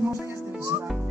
no soy este vigilado,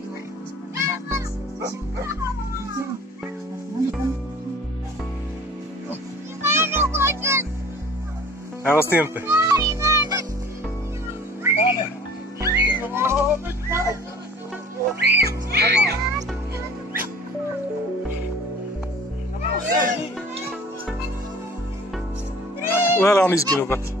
Lele on izginukat.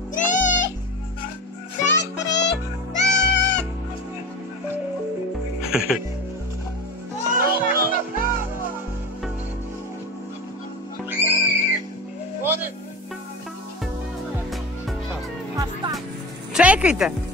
Čekajte!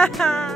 Yeah.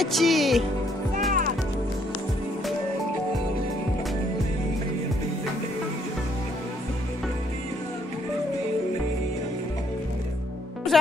Kreci! Dobrze.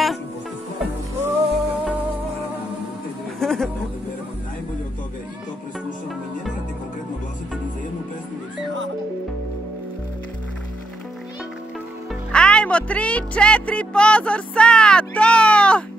najbolje od toga i to i ne morate konkretno glasati ni za jednu pesmu, Ajmo, tri, četiri, pozor sad, to!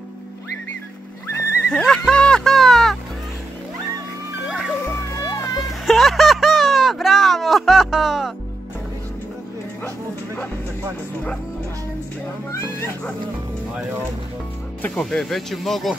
Bravo! Tako. E, već je mnogo.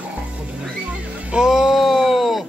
O!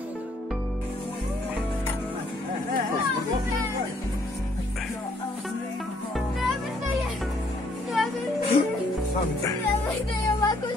Nemoj da je ovako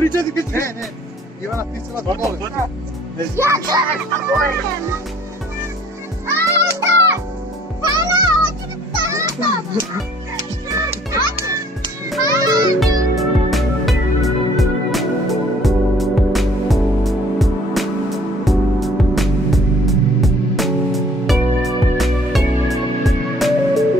Приезжайте к тебе! Иван, отписывай на голову! Я тебя спокоен! Ата! Ана, очень ата!